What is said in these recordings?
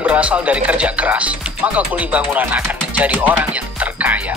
berasal dari kerja keras, maka kuli bangunan akan menjadi orang yang terkaya.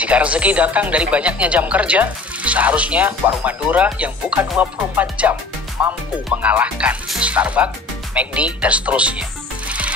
Jika rezeki datang dari banyaknya jam kerja, seharusnya warung Madura yang buka 24 jam mampu mengalahkan Starbucks, McD, dan seterusnya.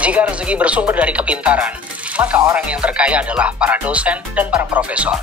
Jika rezeki bersumber dari kepintaran, maka orang yang terkaya adalah para dosen dan para profesor.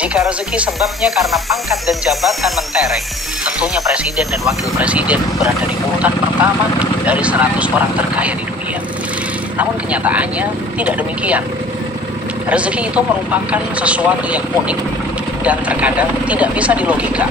Jika rezeki sebabnya karena pangkat dan jabatan mentereng, tentunya presiden dan wakil presiden berada di urutan pertama dari 100 orang terkaya. Namun kenyataannya tidak demikian. Rezeki itu merupakan sesuatu yang unik dan terkadang tidak bisa dilogika.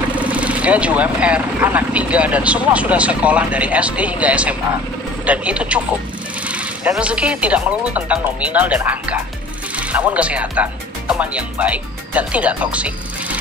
Gaji UMR, anak tiga, dan semua sudah sekolah dari SD hingga SMA. Dan itu cukup. Dan rezeki tidak melulu tentang nominal dan angka. Namun kesehatan, teman yang baik, dan tidak toksik,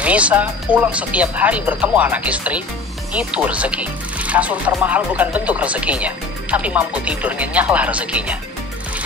bisa pulang setiap hari bertemu anak istri, itu rezeki. Kasur termahal bukan bentuk rezekinya, tapi mampu tidur nyenyak rezekinya.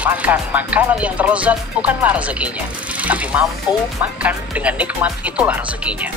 Makan makanan yang terlezat bukanlah rezekinya, tapi mampu makan dengan nikmat itulah rezekinya.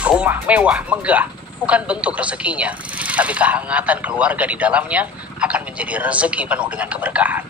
Rumah mewah, megah, bukan bentuk rezekinya, tapi kehangatan keluarga di dalamnya akan menjadi rezeki penuh dengan keberkahan.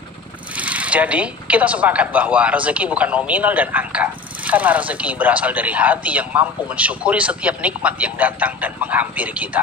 Jadi, kita sepakat bahwa rezeki bukan nominal dan angka, karena rezeki berasal dari hati yang mampu mensyukuri setiap nikmat yang datang dan menghampiri kita.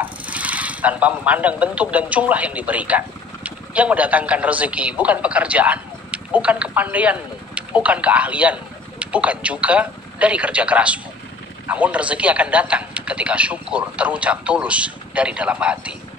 Tanpa memandang bentuk dan jumlah yang diberikan. Yang mendatangkan rezeki bukan pekerjaanmu, bukan kepandaianmu, bukan keahlianmu, bukan juga dari kerja kerasmu. Namun rezeki akan datang ketika syukur terucap tulus dari dalam hati.